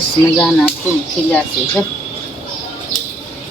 સરસ મજાના ફૂલ ખીલ્યા છે જો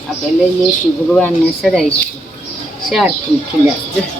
આપણે લઈ લઈશું ભગવાનને ચડાવીશું ચાર ફૂલ ખીલ્યા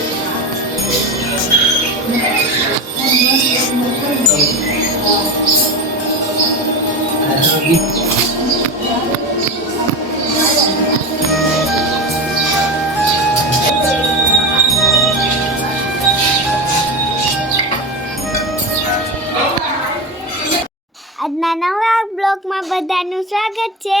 છે.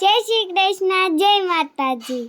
જય શ્રી કૃષ્ણ. જય માતાજી.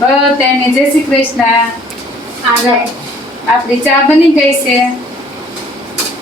બધાને જય શ્રી કૃષ્ણ. આગળ આપણી ચા બની ગઈ છે.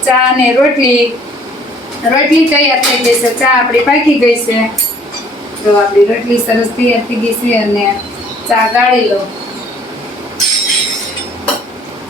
ચા ને રોટલી. રોટલી તૈયાર થઈ ગઈ છે. ચા આપણી પાકી ગઈ છે. તો આપણી રોટલી સરસ તૈયાર થઈ ગઈ છે અને ચા ગાળી લો.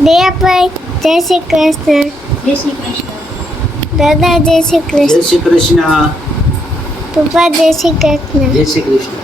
દયાભાઈ જય શ્રી કૃષ્ણ. જય શ્રી કૃષ્ણ. દાદા જય શ્રી જય કૃષ્ણ. શ્રી કૃષ્ણ. પપ્પા જય શ્રી કૃષ્ણ. જય શ્રી કૃષ્ણ.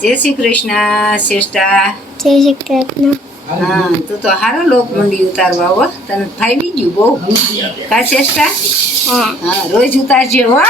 જય શ્રી કૃષ્ણ શ્રેષ્ઠા. જય શ્રી કૃષ્ણ. હા તું તો હારો લોક મંડી ઉતારવા હો. તને ફાવી ગયું બહુ. કા શ્રેષ્ઠા? હા. હા રોજ ઉતારજે હો.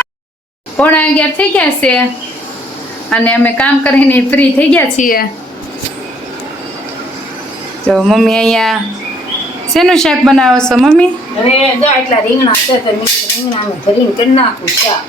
પોણા અગિયાર થઈ ગયા છે અને અમે કામ કરીને ફ્રી થઈ ગયા છીએ. તો મમ્મી અહીંયા શેનું શાક બનાવો છો મમ્મી? હવે જો એટલા રીંગણા છે તો મિક્સ રીંગણાને ભરીને કરી નાખું શાક.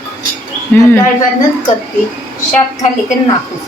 દાળ ભાત નથી કરતી શાક ખાલી કરી નાખું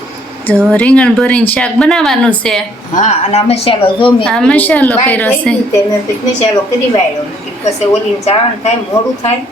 તો રીંગણ ભરીને શાક બનાવવાનું છે. હા અને આ મસાલો જો મેં આ મસાલો કર્યો છે. તે મેં મસાલો કરી વાળ્યો. કે કસે ઓલી ઓલીને થાય મોડું થાય.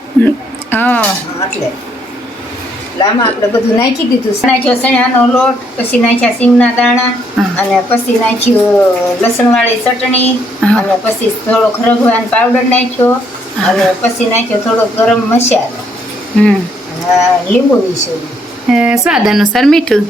હા, એટલે. લામાં આપણે બધું નાખી દીધું નાખ્યો ચણાનો લોટ પછી નાખ્યા સિંગના દાણા અને પછી નાખ્યું લસણવાળી ચટણી અને પછી થોડો ખરગવાન પાવડર નાખ્યો અને પછી નાખ્યો થોડો ગરમ મસાલો. લીંબુ વિશે સ્વાદ અનુસાર મીઠું.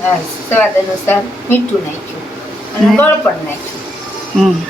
સ્વાદ અનુસાર મીઠું નાખ્યું. અને ગળ પણ નાખ્યું. હમ.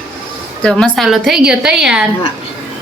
તો મસાલો થઈ ગયો તૈયાર? હા.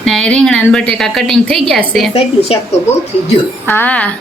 ને રીંગણા બટેકા કટિંગ થઈ ગયા છે? કેટલું શાક તો બહુ થઈ ગયું. હા.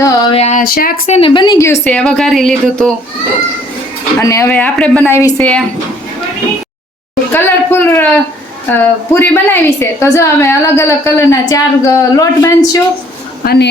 તો હવે આ શાક છે ને બની ગયું છે. વઘારી લીધું તું. અને હવે આપણે બનાવી છે કલરફુલ પૂરી બનાવી છે. તો જો હવે અલગ અલગ કલરના ચાર લોટ બાંધશું. અને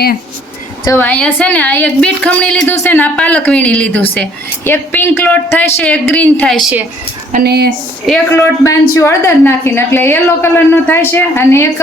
જો અહીંયા છે ને આ એક બીટ ખમણી લીધું છે ને આ પાલક વીણી લીધું છે. એક પિંક લોટ થાય છે એક ગ્રીન થાય છે અને એક લોટ બાંધશું હળદર નાખીને, એટલે યલો કલરનો થાય છે અને એક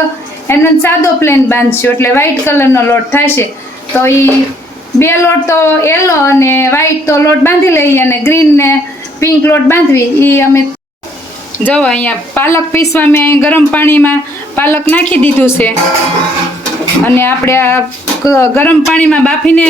એનો સાદો પ્લેન બાંધશું, એટલે વ્હાઇટ કલરનો લોટ થાય છે તો એ બે લોટ તો યલો અને વ્હાઈટ તો લોટ બાંધી લઈએ અને ગ્રીન ને પિંક લોટ બાંધવી. એ અમે જો અહીંયા પાલક પીસવા મેં અહીં ગરમ પાણીમાં પાલક નાખી દીધું છે. અને આપણે આ ગરમ પાણીમાં બાફીને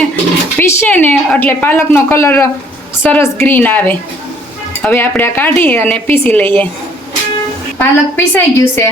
પીસીએ ને એટલે પાલકનો કલર સરસ ગ્રીન આવે. હવે આપણે આ કાઢીએ અને પીસી લઈએ. પાલક પીસાઈ ગયું છે.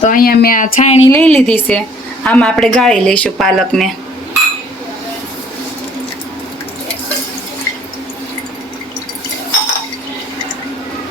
તો અહીંયા મેં આ છાણી લઈ લીધી છે. આમાં આપણે ગાળી લઈશું પાલકને.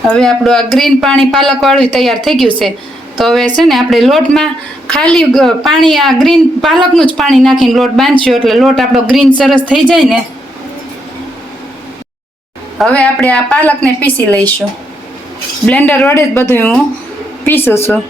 હવે આપણું આ ગ્રીન પાણી પાલકવાળું તૈયાર થઈ ગયું છે. તો હવે છે ને આપણે લોટમાં ખાલી પાણી, આ ગ્રીન પાલકનું જ પાણી નાખીને લોટ બાંધશું એટલે લોટ આપણો ગ્રીન સરસ થઈ જાય ને. હવે આપણે આ પાલકને પીસી લઈશું. બ્લેન્ડર વડે જ બધું હું પીસું છું.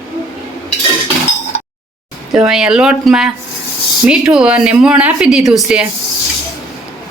તો અહીંયા લોટમાં મીઠું અને મોણ આપી દીધું છે.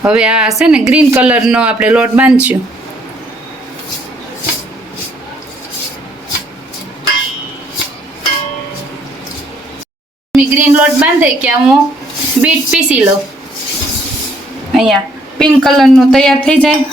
હવે આ છે ને ગ્રીન કલરનો આપણે લોટ બાંધશું. ગ્રીન લોટ બાંધે કે હું બીટ પીસી લઉં? અહીંયા પિંક કલરનું તૈયાર થઈ જાય.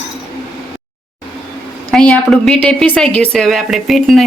અહીંયા આપણું બીટ એ પીસાઈ ગયું છે. હવે આપણે બીટને,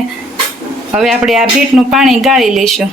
હવે આપણે આ બીટનું પાણી ગાળી લઈશું.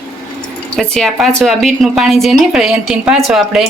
પછી આ પાછું આ બીટનું પાણી જે નીકળે એનાથી પાછો આપણે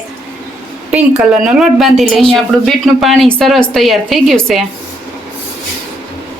પિંક કલરનો લોટ બાંધી લઈશું. આપણું બીટનું પાણી સરસ તૈયાર થઈ ગયું છે.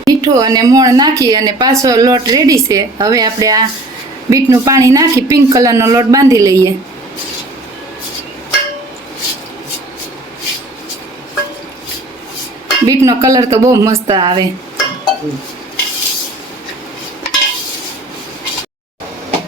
મીઠું અને મોણ નાખી અને પાછો લોટ રેડી છે. હવે આપણે આ બીટનું પાણી નાખી પિંક કલરનો લોટ બાંધી લઈએ. બીટનો કલર તો બહુ મસ્ત આવે.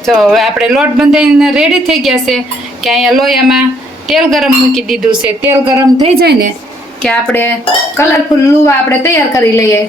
તો હવે આપણે લોટ બંધાઈને રેડી થઈ ગયા છે કે અહીંયા લોયામાં તેલ ગરમ મૂકી દીધું છે. તેલ ગરમ થઈ જાય ને કે આપણે કલરફુલ લુવા આપણે તૈયાર કરી લઈએ.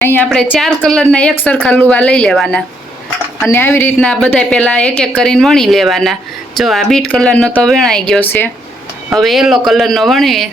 અહીં આપણે ચાર કલરના એક સરખા લુવા લઈ લેવાના. અને આવી રીતના બધા પહેલાં એક એક કરીને વણી લેવાના. જો આ બીટ કલરનો તો વણાઈ ગયો છે. હવે યલો કલરનો વણીએ.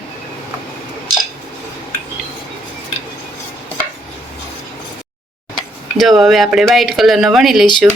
જો હવે આપણે વ્હાઈટ કલરનો વણી લઈશું.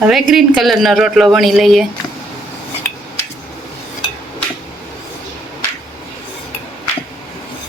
હવે ગ્રીન કલરનો રોટલો વણી લઈએ.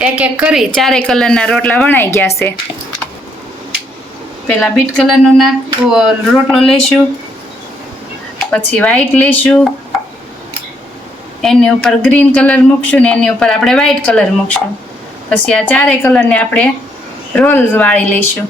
એક એક કરી ચારેય કલરના રોટલા વણાઈ ગયા છે. પેલા બીટ કલરનો નાખ રોટલો લઈશું પછી વ્હાઈટ લઈશું એની ઉપર ગ્રીન કલર મૂકશું ને એની ઉપર આપણે વ્હાઈટ કલર મૂકશું. પછી આ ચારેય કલરને આપણે રોલ વાળી લઈશું.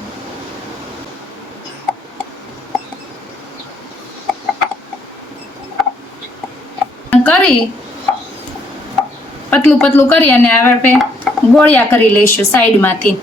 કરી, પતલું પતલું કરી અને આ આપણે ગોળિયા કરી લઈશું સાઈડમાંથી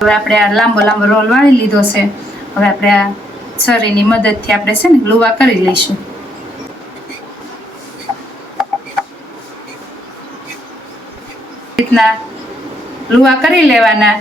હવે આપણે આ લાંબો લાંબો રોલ વાળી લીધો છે. હવે આપણે આ છરીની મદદથી આપણે છે ને લુવા કરી લઈશું. રીતના લુવા કરી લેવાના.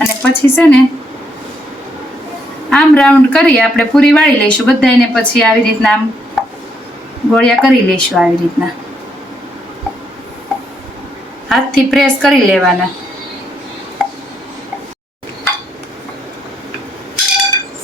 અને પછી છે ને આમ રાઉન્ડ કરી આપણે પૂરી વાળી લઈશું. બધાને પછી આવી રીતના આમ ગોળિયા કરી લઈશું આવી રીતના. હાથથી પ્રેસ કરી લેવાના.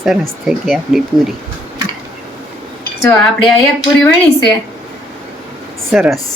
સરસ થઈ ગઈ આપણી પૂરી. જો આપણે આ એક પૂરી વણી છે. સરસ.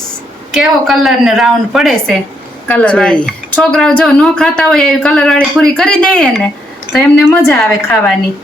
કેવો કલર ને રાઉન્ડ પડે છે? કલર વાળી. છોકરાઓ જો ન ખાતા હોય એવી કલર વાળી પૂરી કરી દઈએ ને તો એમને મજા આવે ખાવાની.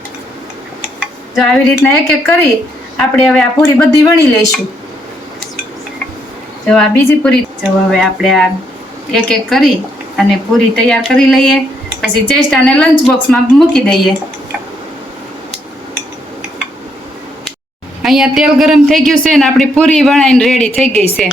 જો આવી રીતના એક એક કરી આપણે હવે આ પૂરી બધી વણી લઈશું. જો આ બીજી પૂરી જો હવે આપણે આ એક એક કરી અને પૂરી તૈયાર કરી લઈએ. પછી ચેસ્ટાને લંચ બોક્સમાં મૂકી દઈએ. અહીંયા તેલ ગરમ થઈ ગયું છે ને આપણી પૂરી વણાઈને રેડી થઈ ગઈ છે.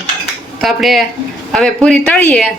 તો આપણે હવે પૂરી તળીએ.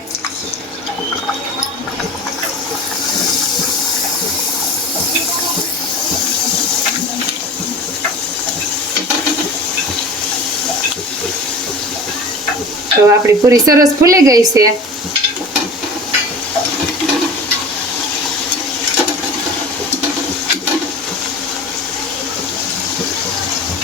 તો આપણી પૂરી સરસ ફૂલી ગઈ છે.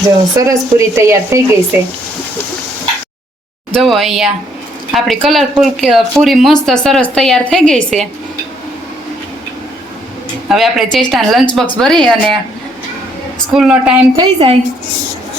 જો સરસ પૂરી તૈયાર થઈ ગઈ છે. જુઓ અહીંયા આપણી કલરફુલ પૂરી મસ્ત સરસ તૈયાર થઈ ગઈ છે. હવે આપણે ચેસ્ટાને લંચ બોક્સ ભરી અને સ્કૂલનો ટાઈમ થઈ જાય.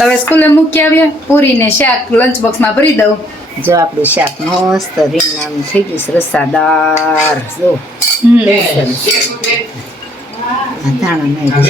હવે સ્કૂલે મૂકી આવ્યા પૂરીને શાક લંચ બોક્સમાં ભરી દઉં. જો આપણું શાક મસ્ત રીંગણાનું થઈ ગયું રસાદાર. જો. ધાણા.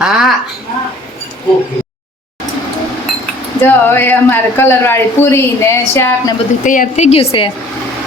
હા. જો હવે અમારે કલર વાળી પૂરી ને શાક ને બધું તૈયાર થઈ ગયું છે.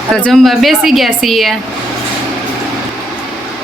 તો જમવા બેસી ગયા છીએ.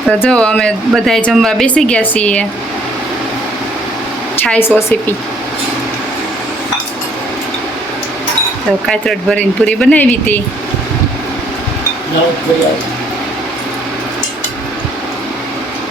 તો જો અમે બધાય જમવા બેસી ગયા છીએ. છાઈસ ઓસીપી. તો કાતરટ ભરીને પૂરી બનાવી હતી.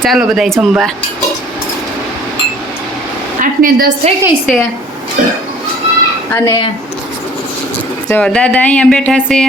ચાલો બધાય જમવા. આઠ ને દસ થઈ ગઈ છે. અને જો દાદા અહીંયા બેઠા છે.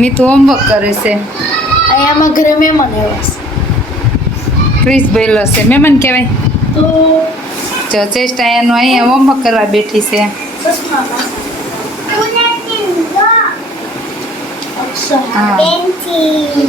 મીતુ હોમવર્ક કરે છે. અહીંયા ઘરે મહેમાન આવ્યા ક્રિસ બોલો છે. મહેમાન કહેવાય? જો ચેસ્ટા અહીંયાનું અહીંયા હોમવર્ક કરવા બેઠી છે.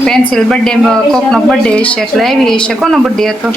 પેન્સિલ બર્થડે કોકનો બર્થડે હશે એટલે આવી હશે. કોનો બર્થડે હતો?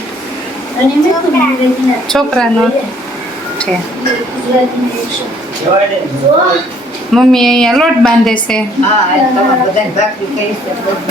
છોકરાનો છે. મમ્મી અહીંયા લોટ બાંધે છે. હા આજ ભાખરી છે લોટ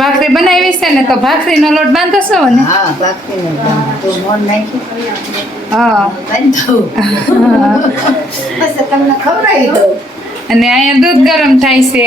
ભાખરી બનાવી છે ને તો ભાખરીનો લોટ બાંધશો ને? હા. ભાખરીને બાંધું. ખવડાવી દઉં અને અહીંયા દૂધ ગરમ થાય છે.